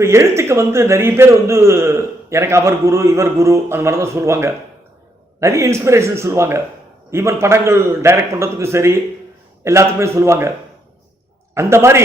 இப்போ எழுத்துக்கு வந்து நிறைய பேர் வந்து எனக்கு அவர் குரு இவர் குரு அந்த மாதிரி தான் சொல்லுவாங்க. நிறைய இன்ஸ்பிரேஷன் சொல்லுவாங்க. ஈவன் படங்கள் டைரக்ட் பண்ணுறதுக்கும் சரி எல்லாத்துக்குமே சொல்லுவாங்க. அந்த மாதிரி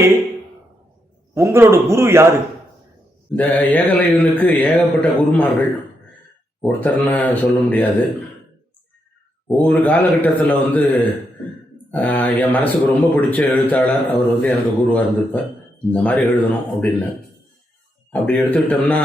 உங்களோட குரு யாரு? இந்த ஏகலைவனுக்கு ஏகப்பட்ட குருமார்கள். ஒருத்தர்னு சொல்ல முடியாது. ஒவ்வொரு காலகட்டத்தில் வந்து என் மனசுக்கு ரொம்ப பிடிச்ச எழுத்தாளர் அவர் வந்து எனக்கு குருவாக இருந்திருப்பார். இந்த மாதிரி எழுதணும் அப்படின்னு. அப்படி எடுத்துக்கிட்டோம்னா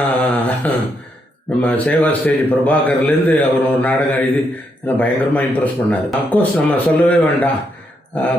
நம்ம சேவா ஸ்டேஜ் பிரபாகர்லேருந்து அவர் ஒரு நாடகம் எழுதி என்னை பயங்கரமாக இம்ப்ரெஸ் பண்ணார். அப்கோர்ஸ் நம்ம சொல்லவே வேண்டாம்.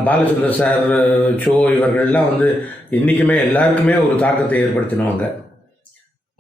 பாலச்சந்தர் சார் சோ இவர்கள்லாம் வந்து இன்றைக்குமே எல்லாருக்குமே ஒரு தாக்கத்தை ஏற்படுத்தினவங்க.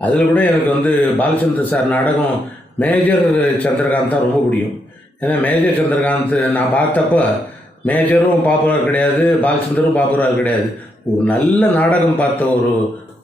அதில் கூட எனக்கு வந்து பாலச்சந்தர் சார் நாடகம் மேஜர் சந்திரகாந்த் தான் ரொம்ப பிடிக்கும். ஏன்னா மேஜர் சந்திரகாந்த் நான் பார்த்தப்ப மேஜரும் பாப்புலர் கிடையாது பாலச்சந்தரும் பாப்புலர் கிடையாது. ஒரு நல்ல நாடகம் பார்த்த ஒரு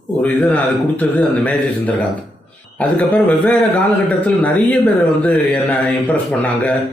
ஒரு இது நான் அது கொடுத்தது அந்த மேஜர் சுந்தரகாந்த். அதுக்கப்புறம் வெவ்வேறு காலகட்டத்தில் நிறைய பேர் வந்து என்னை இம்ப்ரெஸ் பண்ணாங்க.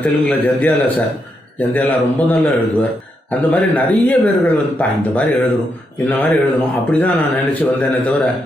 தெலுங்கில் ஜந்தியாலா சார். ஜந்தியாலா ரொம்ப நல்லா எழுதுவார். அந்த மாதிரி நிறைய பேர்கள் வந்து "பா, இந்த மாதிரி எழுதணும். இந்த மாதிரி எழுதணும். அப்படி தான் நான் நினச்சி வந்தேனே தவிர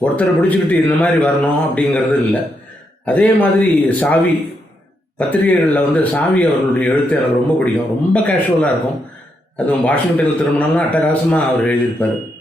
ஒருத்தரை பிடிச்சிக்கிட்டு இந்த மாதிரி வரணும் அப்படிங்கிறது இல்லை. அதே மாதிரி சாவி பத்திரிகைகளில் வந்து சாவி அவர்களுடைய எழுத்து எனக்கு ரொம்ப பிடிக்கும். ரொம்ப கேஷுவலாக இருக்கும். அதுவும் வாஷிங்டனில் திரும்பினாலும் அட்டகாசமாக அவர் எழுதியிருப்பார்.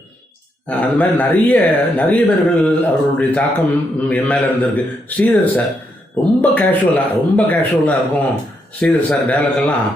அந்த மாதிரி நிறைய நிறைய பேர்கள் அவர்களுடைய தாக்கம் என் மேலே இருந்திருக்கு. ஸ்ரீதர் சார் ரொம்ப கேஷுவலாக ரொம்ப கேஷுவலாக இருக்கும் ஸ்ரீதர் சார் டேலக்கெல்லாம்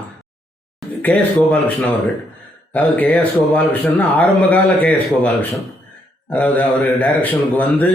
கேஎஸ் கோபாலகிருஷ்ணன் அவர்கள். அதாவது கேஎஸ் கோபாலகிருஷ்ணன்னா ஆரம்பகால கேஎஸ் கோபாலகிருஷ்ணன். அதாவது அவர் டைரக்ஷனுக்கு வந்து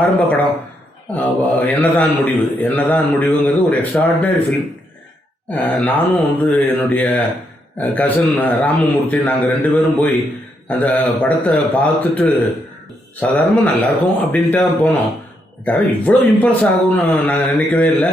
ஆரம்ப படம் என்னதான் முடிவு என்னதான் முடிவுங்கிறது ஒரு எக்ஸ்ட்ராடினரி ஃபிலிம் நானும் வந்து என்னுடைய கசன் ராமமூர்த்தி நாங்கள் ரெண்டு பேரும் போய் அந்த படத்தை பார்த்துட்டு சாதாரணமாக நல்லாயிருக்கும் அப்படின்ட்டு தான் போனோம். தவிர இவ்வளோ இம்ப்ரெஸ் ஆகும்னு நாங்கள் நினைக்கவே இல்லை.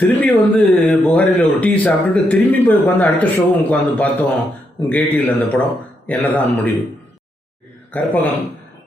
திரும்பி வந்து புகாரியில் ஒரு டீ சாப்பிட்டுட்டு திரும்பி போய் உட்காந்து அடுத்த ஷோவும் உட்காந்து பார்த்தோம். கேட்டியில் அந்த படம். என்னதான் முடிவு. கற்பகம்.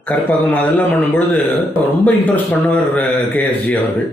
கற்பகம் அதெல்லாம் பண்ணும்பொழுது ரொம்ப இம்ப்ரெஸ் பண்ணவர் கேஎஸ்ஜி அவர்கள்.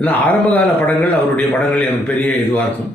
ஏன்னா ஆரம்பகால படங்கள் அவருடைய படங்கள் எனக்கு பெரிய இதுவாக இருக்கும்.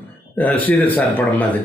ஸ்ரீதர் சார் படம் மாதிரி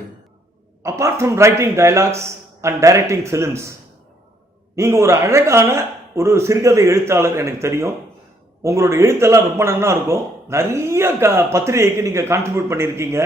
apart from writing dialogues and directing films நீங்கள் ஒரு அழகான ஒரு சிறுகதை எழுத்தாளர் எனக்கு தெரியும். உங்களோட எழுத்தெல்லாம் ரொம்ப நல்லா இருக்கும். நிறைய க பத்திரிகைக்கு நீங்கள் கான்ட்ரிபியூட் பண்ணியிருக்கீங்க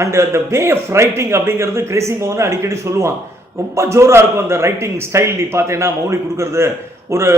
அண்ட் அந்த வே ஆஃப் ரைட்டிங் அப்படிங்கிறது கிரேசி மோகன் அடிக்கடி சொல்லுவான். ரொம்ப ஜோராக இருக்கும் அந்த ரைட்டிங் ஸ்டைல் நீ பார்த்தேன்னா மௌலி கொடுக்கறது. ஒரு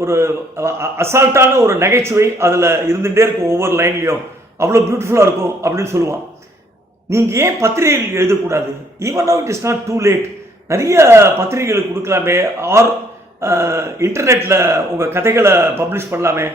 ஒரு அசால்ட்டான ஒரு நகைச்சுவை அதில் இருந்துகிட்டே இருக்கும் ஒவ்வொரு லைன்லேயும் அவ்வளோ பியூட்டிஃபுல்லாக இருக்கும் அப்படின்னு சொல்லுவான். நீங்கள் ஏன் பத்திரிகைகள் எழுதக்கூடாது? Even now it is not too late நிறைய பத்திரிகைகள் கொடுக்கலாமே ஆர் இன்டர்நெட்டில் உங்கள் கதைகளை பப்ளிஷ் பண்ணலாமே.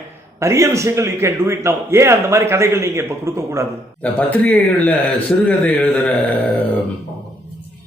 நிறைய விஷயங்கள் you can do it now ஏன் அந்த மாதிரி கதைகள் நீங்கள் இப்போ கொடுக்கக்கூடாது? இந்த பத்திரிகைகளில் சிறுகதை எழுதுகிற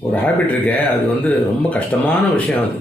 ஒரு ஹேபிட் இருக்கே அது வந்து ரொம்ப கஷ்டமான விஷயம் அது.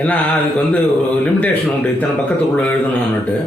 ஏன்னா அதுக்கு வந்து ஒரு லிமிட்டேஷன் உண்டு. இத்தனை பக்கத்துக்குள்ளே எழுதணும்னுட்டு.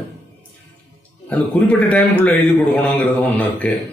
அந்த குறிப்பிட்ட டைமுக்குள்ளே எழுதி கொடுக்கணுங்கிறது ஒன்று இருக்குது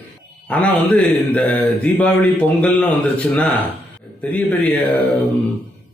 ஆனால் வந்து இந்த தீபாவளி பொங்கல்னு வந்துருச்சுன்னா பெரிய பெரிய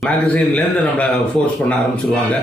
மேகசீன்லேருந்து நம்மளை ஃபோர்ஸ் பண்ண ஆரம்பிச்சிருவாங்க.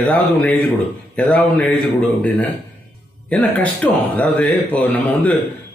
ஏதாவது ஒன்று எழுதி கொடு. ஏதாவது ஒன்று எழுதி கொடு அப்படின்னு. என்ன கஷ்டம்? அதாவது இப்போது நம்ம வந்து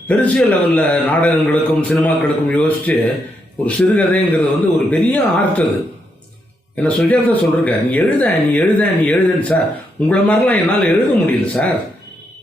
பெருசிய லெவலில் நாடகங்களுக்கும் சினிமாக்களுக்கும் யோசித்து ஒரு சிறுகதைங்கிறது வந்து ஒரு பெரிய ஆர்ட் அது. என்ன சுஜாதா சொல்லிருக்க நீ எழுத நீ எழுத நீ எழுதுன்னு சார் உங்களை மாதிரிலாம் என்னால் எழுத முடியல சார்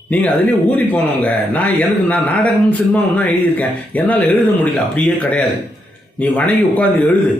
நீங்கள் அதுலேயே ஊறி போனவங்க. நான் எனக்கு நான் நாடகமும் சினிமாவும் தான் எழுதியிருக்கேன். என்னால் எழுத முடியல. அப்படியே கிடையாது. நீ வணங்கி உட்காந்து எழுது.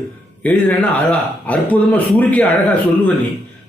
எழுதுனேன்னா அழா அற்புதமாக சுருக்கி அழகாக சொல்லுவ நீ.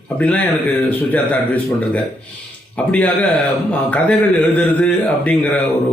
அப்படிலாம் எனக்கு சுஜாதா அட்வைஸ் பண்ணுறது அப்படியாக கதைகள் எழுதுறது அப்படிங்கிற ஒரு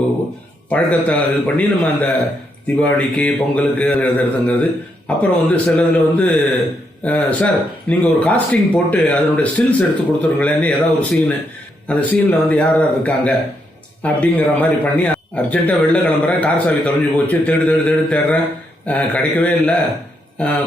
பழக்கத்தை இது பண்ணி நம்ம அந்த தீபாவளிக்கு பொங்கலுக்கு எழுதுறதுங்கிறது. அப்புறம் வந்து சிலதில் வந்து சார் நீங்கள் ஒரு காஸ்டிங் போட்டு அதனுடைய ஸ்டில்ஸ் எடுத்து கொடுத்துருங்களேன்னு ஏதாவது ஒரு சீனு அந்த சீனில் வந்து யார் யார் இருக்காங்க அப்படிங்கிற மாதிரி பண்ணி அர்ஜென்ட்டாக வெளில கிளம்புறேன் கார் சாவி தொலைஞ்சு போச்சு தேடு தேடு தேடு தேடுறேன். கிடைக்கவே இல்லை.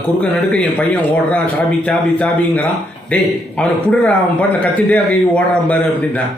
குறுக்க நடுக்க என் பையன் ஓடுறான் சாபி சாபி சாபிங்கிறான். டேய் அவனை புடுற அவன் பாட்டில் கத்திட்டே கை ஓடுறான் பாரு அப்படின்ட்டான்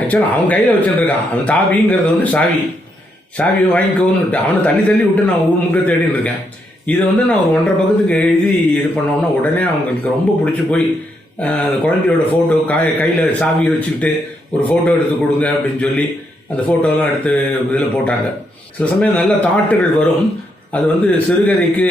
ஆக்சுவலாக அவன் கையில் வச்சுட்டுருக்கான் அவன் தாபிங்கிறது வந்து சாவி. சாவியை வாங்கிக்கோன்னு விட்டு அவனை தள்ளி தள்ளி விட்டு நான் ஊர் முக்க தேடின்னு இருக்கேன். இதை வந்து நான் ஒரு ஒன்றரை பக்கத்துக்கு எழுதி இது பண்ணோம்னா உடனே அவங்களுக்கு ரொம்ப பிடிச்சி போய் அந்த குழந்தையோட ஃபோட்டோ காய கையில் சாவியை வச்சுக்கிட்டு ஒரு ஃபோட்டோ எடுத்து கொடுங்க அப்படின்னு சொல்லி அந்த ஃபோட்டோலாம் எடுத்து இதில் போட்டாங்க. சில சமயம் நல்ல தாட்டுகள் வரும். அது வந்து சிறுகதைக்கு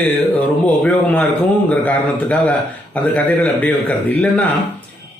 ரொம்ப உபயோகமாக இருக்குங்கிற காரணத்துக்காக அந்த கதைகள் அப்படியே வைக்கிறது. இல்லைன்னா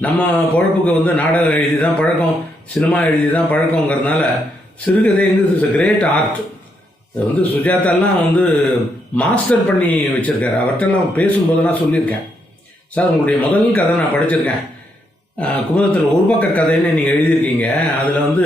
நம்ம பொழப்புக்கு வந்து நாடகம் எழுதி தான் பழக்கம் சினிமா எழுதி தான் பழக்கங்கிறதுனால சிறுகதைங்கிறது இஸ் கிரேட் ஆர்ட் இது வந்து சுஜாதாலாம் வந்து மாஸ்டர் பண்ணி வச்சுருக்காரு. அவர்கிட்டலாம் பேசும்போதெல்லாம் சொல்லியிருக்கேன். சார் உங்களுடைய முதல் கதை நான் படிச்சிருக்கேன். குமுதத்தில் ஒரு பக்க கதைன்னு நீங்கள் எழுதியிருக்கீங்க. அதில் வந்து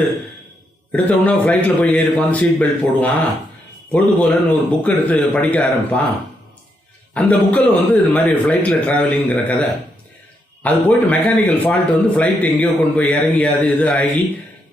எடுத்தவுடனே ஃப்ளைட்டில் போய் ஏறி உட்காந்து சீட் பெல்ட் போடுவான். பொழுது போலன்னு ஒரு புக் எடுத்து படிக்க ஆரம்பிப்பான். அந்த புக்கில் வந்து இது மாதிரி ஃப்ளைட்டில் ட்ராவலிங்கிற கதை. அது போயிட்டு மெக்கானிக்கல் ஃபால்ட் வந்து ஃப்ளைட் எங்கேயோ கொண்டு போய் இறங்கி அது இது ஆகி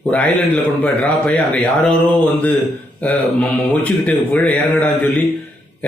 ஒரு ஐலண்டில் கொண்டு போய் ட்ராப் ஆகி அங்கே யாரோரோ வந்து வச்சுக்கிட்டு கீழே இறங்கடான்னு சொல்லி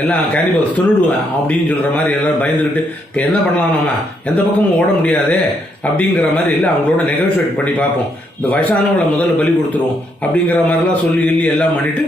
எல்லாம் கேனிபல்ஸ் திருடுவேன் அப்படின்னு சொல்கிற மாதிரி எல்லாம் பயந்துக்கிட்டு இப்போ என்ன பண்ணலாம் நம்ம எந்த பக்கமும் ஓட முடியாதே அப்படிங்கிற மாதிரி இல்லை அவங்களோட நெகோஷியேட் பண்ணி பார்ப்போம். இந்த வயசானவங்களை முதல்ல பலி கொடுத்துருவோம் அப்படிங்கிற மாதிரிலாம் சொல்லி கிள்ளி எல்லாம் பண்ணிவிட்டு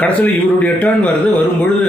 கடைசியில் இவருடைய டேர்ன் வருது. வரும்பொழுது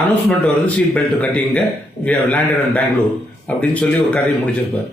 அனௌன்ஸ்மெண்ட் வருது. சீட் பெல்ட் கட்டிங்க we have landed and Bangalore அப்படின்னு சொல்லி ஒரு கதையை முடிச்சிருப்பார்.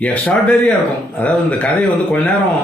எக்ஸ்ட்ராடரியாக இருக்கும். அதாவது இந்த கதையை வந்து கொஞ்ச நேரம்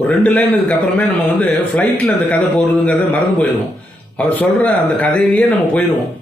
ஒரு ரெண்டு லைனுக்கு அப்புறமே நம்ம வந்து ஃப்ளைட்டில் அந்த கதை போகிறதுங்கிறத மறந்து போயிடுவோம். அவர் சொல்கிற அந்த கதையிலேயே நம்ம போயிடுவோம்.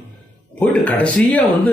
போயிட்டு கடைசியாக வந்து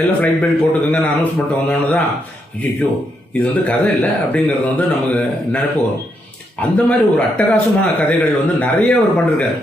எல்லாம் ஃப்ளைட் பெல்ட் போட்டுக்கோங்க நான் அனௌன்ஸ்மெண்ட் வந்தோன்னு தான் ஐயோ இது வந்து கதை இல்லை அப்படிங்கிறது வந்து நமக்கு நினைப்பு வரும் அந்த மாதிரி ஒரு அட்டகாசமான கதைகள் வந்து நிறைய அவர் பண்ணிருக்காரு.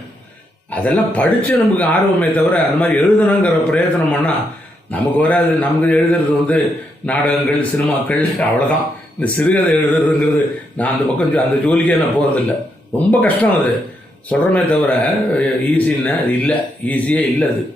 அதெல்லாம் படித்து நமக்கு ஆர்வமே தவிர அந்த மாதிரி எழுதணுங்கிற பிரயத்தனம் பண்ணால் நமக்கு வராது. நமக்கு எழுதுறது வந்து நாடகங்கள் சினிமாக்கள் அவ்வளோதான் இந்த சிறுகதை எழுதுறதுங்கிறது நான் அந்த பக்கம் அந்த ஜோலிக்கே நான் போகிறதில்ல ரொம்ப கஷ்டம் அது. சொல்கிறமே தவிர ஈஸின்னு அது இல்லை. ஈஸியே இல்லை அது.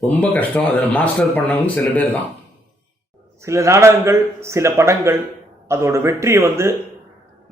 ரொம்ப கஷ்டம். அதில் மாஸ்டர் பண்ணவங்க சில பேர் தான். சில நாடகங்கள் சில படங்கள் அதோட வெற்றியை வந்து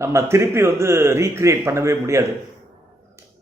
நம்ம திருப்பி வந்து ரீக்ரியேட் பண்ணவே முடியாது.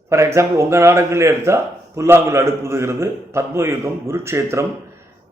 ஃபார் எக்ஸாம்பிள் உங்கள் நாடகங்களே எடுத்தால் புல்லாங்குழல் அடுப்புதுகிறது பத்மயுகம் குருக்ஷேத்திரம்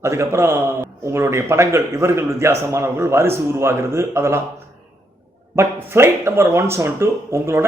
அதுக்கப்புறம் உங்களுடைய படங்கள் இவர்கள் வித்தியாசமானவர்கள் வாரிசு உருவாகிறது அதெல்லாம். But flight number one seven two உங்களோட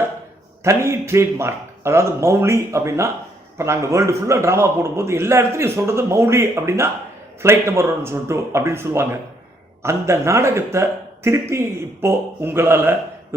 தனி ட்ரேட்மார்க் அதாவது மௌலி அப்படின்னா இப்போ நாங்கள் வேர்ல்டு ஃபுல்லாக ட்ராமா போடும்போது எல்லா இடத்துலையும் சொல்கிறது மௌலி அப்படின்னா flight number one seven two அப்படின்னு சொல்லுவாங்க. அந்த நாடகத்தை திருப்பி இப்போ உங்களால்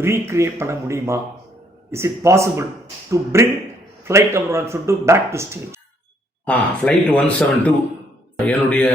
ரீக்ரியேட் பண்ண முடியுமா? Is it possible to bring flight number one two back to stage ah flight one seven two என்னுடைய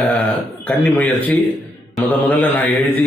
கன்னி முயற்சி முத முதல்ல நான் எழுதி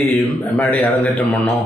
மேடை அரங்கேற்றம் பண்ணோம்.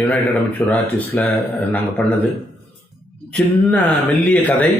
யுனைடெட் அமைச்சர் ஆர்டிஸ்டில் நாங்கள் பண்ணது. சின்ன மெல்லிய கதை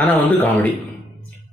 ஆனால் வந்து காமெடி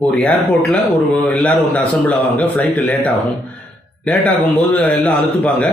ஒரு ஏர்போர்ட்டில் ஒரு எல்லோரும் வந்து அசம்பிள் ஆவாங்க ஃப்ளைட்டு லேட் ஆகும். லேட் ஆகும்போது எல்லாம் அழுத்துப்பாங்க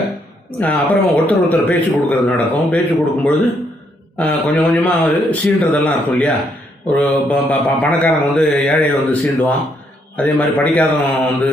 அப்புறமா ஒருத்தர் ஒருத்தர் பேச்சு கொடுக்கறது நடக்கும். பேச்சு கொடுக்கும்பொழுது கொஞ்சம் கொஞ்சமாக சீன்றதெல்லாம் இருக்கும் இல்லையா? ஒரு ப- ப- ப- பணக்காரன் வந்து ஏழையை வந்து சீண்டுவான். அதே மாதிரி படிக்காதவன் வந்து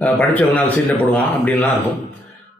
படித்தவனால் சீண்டப்படுவான் அப்படின்லாம் இருக்கும்.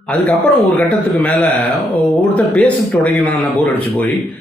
அதுக்கப்புறம் ஒரு கட்டத்துக்கு மேலே ஒருத்தர் பேச தொடங்கினான் போர் அடித்து போய்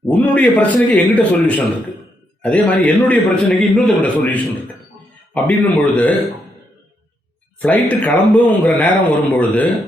உன்னுடைய பிரச்சனைக்கு எங்கிட்ட சொல்யூஷன் இருக்குது அதே மாதிரி என்னுடைய பிரச்சனைக்கு இன்னொருத்தர்கிட்ட சொல்யூஷன் இருக்குது அப்படின்னும் பொழுது ஃப்ளைட்டு கிளம்புங்கிற நேரம் வரும்பொழுது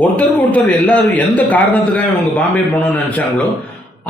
ஒருத்தருக்கு ஒருத்தர் எல்லாரும் எந்த காரணத்துக்காக இவங்க பாம்பே போகணும்னு நினச்சாங்களோ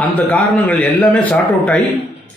அந்த காரணங்கள் எல்லாமே சார்ட் அவுட் ஆகி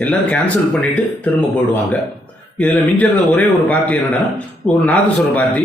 எல்லோரும் கேன்சல் பண்ணிவிட்டு திரும்ப போயிடுவாங்க. இதில் மிஞ்சிறத ஒரே ஒரு பார்ட்டி என்னென்னா ஒரு நாதஸ்வர பார்ட்டி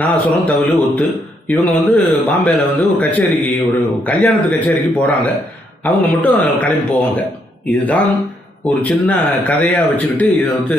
நாதஸ்வரம் தவிலு ஒத்து. இவங்க வந்து பாம்பேயில் வந்து ஒரு கச்சேரிக்கு ஒரு கல்யாணத்து கச்சேரிக்கு போகிறாங்க அவங்க மட்டும் கிளம்பி போவாங்க. இதுதான் ஒரு சின்ன கதையாக வச்சுக்கிட்டு இதை வந்து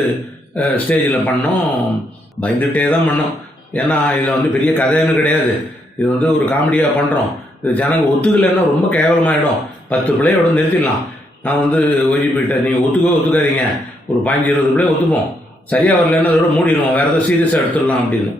ஸ்டேஜில் பண்ணோம். பயந்துகிட்டே தான் பண்ணோம். ஏன்னா இதில் வந்து பெரிய கதைன்னு கிடையாது. இது வந்து ஒரு காமெடியாக பண்ணுறோம் இது ஜனங்க ஒத்துக்கலைன்னா ரொம்ப கேவலமாயிடும். பத்து பிள்ளையோட நிறுத்திடலாம். நான் வந்து ஓய்வு போயிட்டேன் நீங்கள் ஒத்துக்கோ ஒத்துக்காதீங்க. ஒரு பாஞ்சு இருபது பிள்ளை ஒத்துப்போம். சரியாக வரலன்னா அதோட மூடிடுவோம். வேறு ஏதாவது சீரியஸாக எடுத்துடலாம் அப்படின்னு.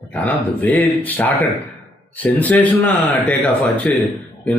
பட் ஆனால் த வே ஸ்டார்டட் சென்சேஷனாக டேக் ஆஃப் ஆச்சு.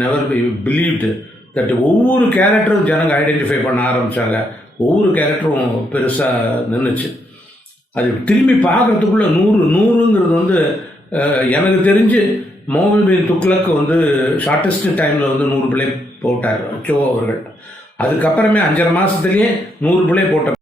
நெவர் பிலீவ்டு தட் ஒவ்வொரு கேரக்டரும் ஜனங்க ஐடென்டிஃபை பண்ண ஆரம்பித்தாங்க ஒவ்வொரு கேரக்டரும் பெருசாக நின்றுச்சு அது திரும்பி பார்க்குறதுக்குள்ளே நூறு நூறுங்கிறது வந்து எனக்கு தெரிஞ்சு மோகன்பின் துக்ளக் வந்து ஷார்ட்டஸ்ட் டைமில் வந்து நூறு பிள்ளை போட்டார் சோ அவர்கள். அதுக்கப்புறமே அஞ்சரை மாதத்துலேயே நூறு பிள்ளை போட்ட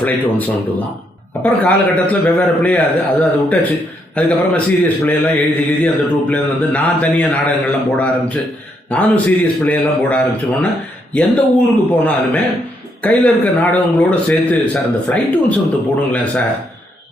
ஃப்ளைட் ஒன் செவன் டூ தான். அப்புறம் காலகட்டத்தில் வெவ்வேறு பிள்ளையை அது அது அது விட்டாச்சு. அதுக்கப்புறமா சீரியஸ் பிள்ளையெல்லாம் எழுதி எழுதி அந்த ட்ரூப்லேருந்து வந்து நான் தனியாக நாடகங்கள்லாம் போட ஆரம்பிச்சு நானும் சீரியஸ் பிள்ளையெல்லாம் போட ஆரம்பிச்ச. எந்த ஊருக்கு போனாலுமே கையில் இருக்க நாடகங்களோட சேர்த்து சார் அந்த ஃப்ளைட் ஒன் செவன் போடுங்களேன் சார்.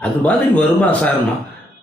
அது மாதிரி வருமா சார்மா?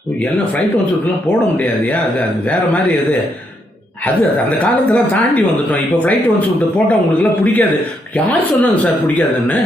எல்லாம் ஃப்ளைட் ஒன் போட முடியாதுயா அது அது வேறு மாதிரி அது. அது அது அந்த காலத்தெல்லாம் தாண்டி வந்துட்டோம். இப்போ ஃப்ளைட் ஒன் விட்டு போட்டால் உங்களுக்குலாம் பிடிக்காது. யார் சொன்னாங்க சார் பிடிக்காதுன்னு?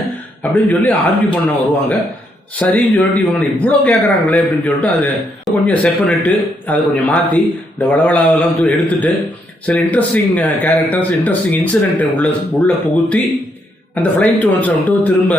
அப்படின்னு சொல்லி ஆர்கியூ பண்ண வருவாங்க. சரின்னு சொல்லிட்டு இவங்க இவ்வளோ கேட்குறாங்களே அப்படின்னு சொல்லிட்டு அது கொஞ்சம் செப்பனிட்டு அதை கொஞ்சம் மாற்றி இந்த வளவளாவெல்லாம் தூ எடுத்துட்டு சில இன்ட்ரெஸ்டிங் கேரக்டர்ஸ் இன்ட்ரெஸ்டிங் இன்சிடென்ட் உள்ள உள்ளே புகுத்தி அந்த ஃப்ளைட் ஒன்ஸ் வந்துட்டு திரும்ப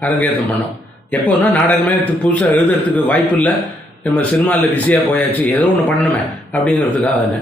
அரங்கேற்றம் பண்ணோம். எப்போன்னா நாடகமே புதுசாக எழுதுறதுக்கு வாய்ப்பு இல்லை. நம்ம சினிமாவில் பிஸியாக போயாச்சு ஏதோ ஒன்று பண்ணணுமே அப்படிங்கிறதுக்காக தானே.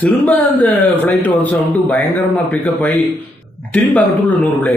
திரும்ப அந்த ஃப்ளைட் வந்து வந்துட்டு பயங்கரமாக பிக்கப் ஆகி திரும்பி பார்க்கறதுக்குள்ள நூறு பிள்ளை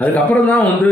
அதுக்கப்புறம் தான் வந்து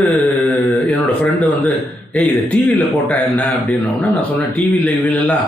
என்னோடய ஃப்ரெண்டு வந்து ஏய் இதை டிவியில் போட்டால் என்ன? அப்படின்னோடனே நான் சொன்னேன் டிவியில் இவிலெல்லாம்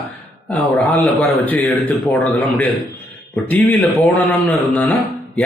ஒரு ஹாலில் உட்கார வச்சு எடுத்து போடுறதெல்லாம் முடியாது. இப்போ டிவியில் போடணும்னு இருந்தோன்னா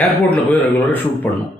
ஏர்போர்ட்டில் போய் ரெகுலராக ஷூட் பண்ணணும்.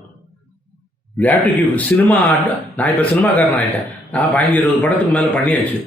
விளையாட்டுக்கு சினிமா ஆட்ட நான் இப்போ சினிமாக்காரன் ஆகிட்டேன் நான் பயங்கர இருபது படத்துக்கு மேலே பண்ணியாச்சு.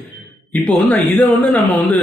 இப்போ வந்து இதை வந்து நம்ம வந்து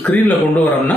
ஸ்க்ரீனில் கொண்டு வரோம்னா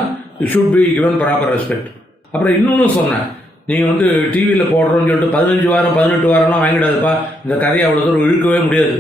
should be given proper respect அப்புறம் இன்னொன்று சொன்னேன். நீங்கள் வந்து டிவியில் போடுறோன்னு சொல்லிட்டு பதினஞ்சு வாரம் பதினெட்டு வாரம்லாம் வாங்கிடாதுப்பா. இந்த கதையை அவ்வளோ தூரம் இழுக்கவே முடியாது.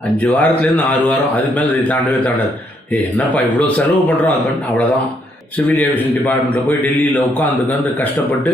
அஞ்சு வாரத்துலேருந்து ஆறு வாரம் அதுக்கு மேலே இதை தாண்டவே தாண்டாது. ஏ என்னப்பா இவ்வளோ செலவு பண்ணுறோம் அது பண்ண அவ்வளோதான் சிவில் ஏவியேஷன் டிபார்ட்மெண்ட்டில் போய் டெல்லியில் உட்காந்து வந்து கஷ்டப்பட்டு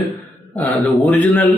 அந்த ஒரிஜினல்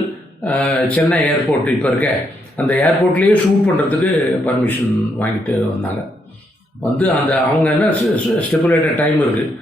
சென்னை ஏர்போர்ட் இப்போ இருக்க அந்த ஏர்போர்ட்லேயே ஷூட் பண்ணுறதுக்கு பர்மிஷன் வாங்கிட்டு வந்தாங்க. வந்து அந்த அவங்க என்ன ஸ்டெப்புலேட்டட் டைம் இருக்குது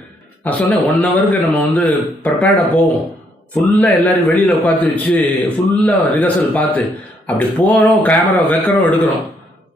நான் சொன்னேன் ஒன் ஹவருக்கு நம்ம வந்து ப்ரிப்பேர்டாக போவோம். ஃபுல்லாக எல்லோரும் வெளியில் உட்காந்து வச்சு ஃபுல்லாக ரிஹர்சல் பார்த்து அப்படி போகிறோம் கேமரா வைக்கிறோம் எடுக்கிறோம்.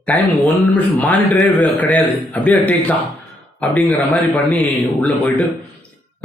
டைம் ஒன் நிமிஷம் மானிட்டரே கிடையாது. அப்படியே டேக் தான். அப்படிங்கிற மாதிரி பண்ணி உள்ளே போயிட்டு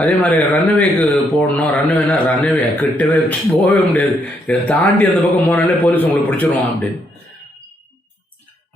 அதே மாதிரி ரன்வேக்கு போடணும் ரன்வேனா ரன்வே கிட்டவே போகவே முடியாது. இதை தாண்டி அந்த பக்கம் போனாலே போலீஸ் உங்களை பிடிச்சிருவான் அப்படின்னு.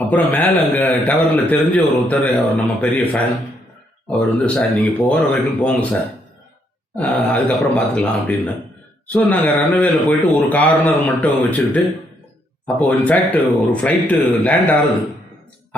அப்புறம் மேலே அங்கே டவரில் தெரிஞ்ச ஒரு ஒருத்தர் அவர் நம்ம பெரிய ஃபேன் அவர் வந்து சார் நீங்கள் போகிற வரைக்கும் போங்க சார். அதுக்கப்புறம் பார்த்துக்கலாம் அப்படின்னு. ஸோ நாங்கள் ரன்வேயில் போயிட்டு ஒரு கார்னர் மட்டும் வச்சுக்கிட்டு அப்போது இன்ஃபேக்ட் ஒரு ஃப்ளைட்டு லேண்ட் ஆகுது.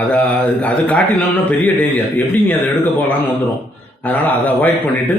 அதை அது அது காட்டினோம்னா பெரிய டேஞ்சர் எப்படி நீ அதை எடுக்க போகலான்னு வந்துடும் அதனால் அதை அவாய்ட் பண்ணிவிட்டு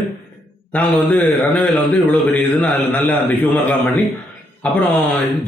நாங்கள் வந்து ரன்வேல வந்து இவ்வளோ பெரிய இதுன்னு அதில் நல்லா அந்த ஹியூமர்லாம் பண்ணி அப்புறம்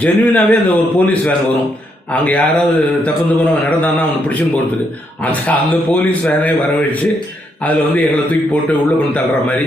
ஜென்வினாகவே அந்த ஒரு போலீஸ் வேன் வரும். அங்கே யாராவது தப்பு தப்புறம் நடந்தான்னா அவனை பிடிச்சுன்னு போகிறதுக்கு அந்த அந்த போலீஸ் வேறே வரவழைச்சு அதில் வந்து எங்களை தூக்கி போட்டு உள்ளே கொண்டு தள்ளுற மாதிரி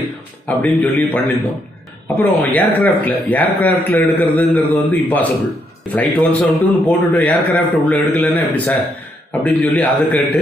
அப்படின்னு சொல்லி பண்ணியிருந்தோம். அப்புறம் ஏர்கிராஃப்டில் ஏர்கிராஃப்டில் எடுக்கிறதுங்கிறது வந்து இம்பாசிபிள் ஃப்ளைட் ஒன் செவன் டூன்னு போட்டுட்டு ஏர்கிராஃப்ட் உள்ளே எடுக்கலைன்னா எப்படி சார் அப்படின்னு சொல்லி அதை கேட்டு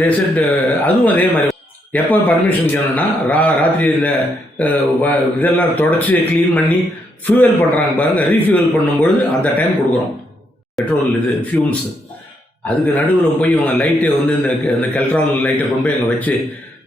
ஜெய்சட் அதுவும் அதே மாதிரி. எப்போ பர்மிஷன் சொன்னோன்னா ரா ராத்திரியில் இதெல்லாம் தொடச்சி க்ளீன் பண்ணி ஃபியூவல் பண்ணுறாங்க பாருங்கள் ரீஃபியூவல் பண்ணும்பொழுது அந்த டைம் கொடுக்குறோம். பெட்ரோல் இது ஃபியூம்ஸ் அதுக்கு நடுவில் போய் இவங்க லைட்டை வந்து இந்த இந்த கெல்ட்ரான் லைட்டை கொண்டு போய் அங்கே வச்சு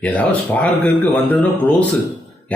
ஏதாவது ஸ்பார்க் இருக்கு வந்ததுன்னா க்ளோஸு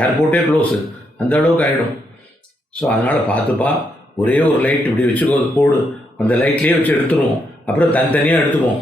ஏர்போர்ட்டே க்ளோஸு அந்த அளவுக்கு ஆகிடும் ஸோ அதனால் பார்த்துப்பா. ஒரே ஒரு லைட் இப்படி வச்சுக்கோ போடு. அந்த லைட்லேயே வச்சு எடுத்துருவோம். அப்புறம் தனித்தனியாக எடுத்துப்போம்.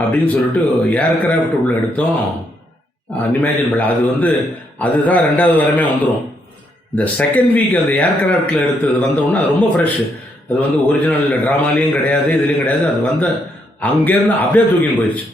அப்படின்னு சொல்லிட்டு ஏர்கிராஃப்ட் உள்ள எடுத்தோம். அன்இமேஜினபிள் அது வந்து அதுதான் ரெண்டாவது வாரமே வந்துடும் இந்த செகண்ட் வீக் அந்த ஏர்கிராஃப்டில் எடுத்தது வந்தோடனே அது ரொம்ப ஃப்ரெஷ்ஷு அது வந்து ஒரிஜினல் ட்ராமாலையும் கிடையாது இதுலேயும் கிடையாது. அது வந்து அங்கேருந்து அப்படியே தூக்கின்னு போயிடுச்சு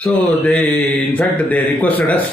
so they in fact they requested us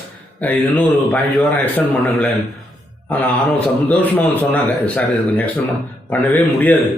இது இன்னும் ஒரு பதினஞ்சு வாரம் எக்ஸ்டெண்ட் பண்ணுங்களேன். ஆனால் ஆனால் சந்தோஷமாக வந்து சொன்னாங்க சார் இது கொஞ்சம் எக்ஸ்டெண்ட் பண்ண பண்ணவே முடியாது.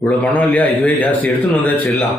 இவ்வளோ பணம் இல்லையா? இதுவே ஜாஸ்தி. எடுத்துன்னு வந்தாச்சு எல்லாம்.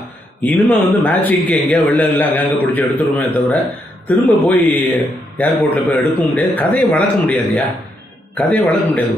இனிமேல் வந்து மேட்சிங்க்கு எங்கேயா வெளில இல்லை அங்கே அங்கே பிடிச்சி எடுத்துருமே தவிர திரும்ப போய் ஏர்போர்ட்டில் போய் எடுக்க முடியாது. கதையை வளர்க்க முடியாதுயா கதையை வளர்க்க முடியாது.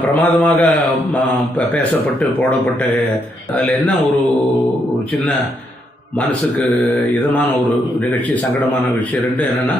பிரமாதமாக ம, பேசப்பட்டு போடப்பட்ட அதில் என்ன ஒரு ஒரு சின்ன மனசுக்கு இதமான ஒரு நிகழ்ச்சி சங்கடமான விஷயம் ரெண்டு என்னென்னா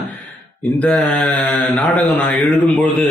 இந்த நாடகம் நான் எழுதும்பொழுது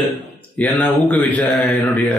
என்னை ஊக்குவிச்ச என்னுடைய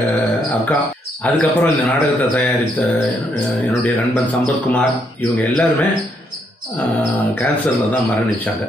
அக்கா அதுக்கப்புறம் இந்த நாடகத்தை தயாரித்த என்னுடைய நண்பன் சம்பத்குமார் இவங்க எல்லாருமே கேன்சரில் தான் மரணிச்சாங்க.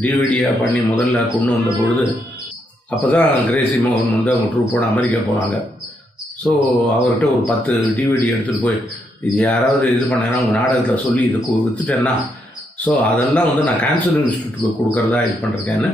டிவிடியாக பண்ணி முதல்ல கொண்டு வந்த பொழுது அப்போ தான் கிரேசி மோகன் வந்து அவங்க ட்ரூப்போட அமெரிக்கா போனாங்க. ஸோ அவர்கிட்ட ஒரு பத்து டிவிடி எடுத்துகிட்டு போய் இது யாராவது இது பண்ணேன்னா உங்கள் நாடகத்தில் சொல்லி இது விற்றுட்டேன்னா ஸோ அதெல்லாம் வந்து நான் கேன்சர் இன்ஸ்டியூட்டுக்கு கொடுக்குறதா இது பண்ணுறேன்னு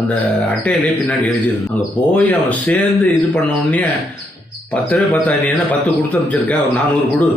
அந்த அட்டையிலே பின்னாடி எழுதியிருந்தேன். அங்கே போய் அவன் சேர்ந்து இது பண்ணோடனே பத்தவே பத்தா நீ என்ன பத்து கொடுத்து அனுப்பிச்சிருக்க? ஒரு நானூறு கொடு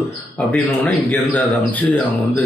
அப்படின்னோடனே இங்கேருந்து அதை அனுப்பிச்சு அவங்க வந்து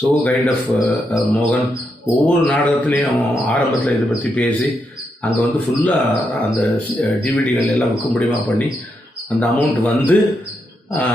ஸோ கைண்ட் ஆஃப் மோகன் ஒவ்வொரு நாடகத்துலேயும் ஆரம்பத்தில் இதை பற்றி பேசி அங்கே வந்து ஃபுல்லாக அந்த டிவிடிகள் எல்லாம் விற்க முடியுமா பண்ணி அந்த அமௌண்ட் வந்து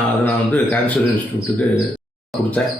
அதை நான் வந்து கேன்சர் இன்ஸ்டியூட்டுக்கு கொடுத்தேன்.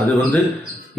அது வந்து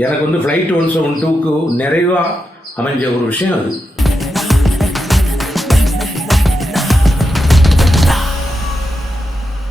எனக்கு வந்து ஃப்ளைட் ஒன் செவன் டூக்கு நிறைவாக அமைஞ்ச ஒரு விஷயம் அது.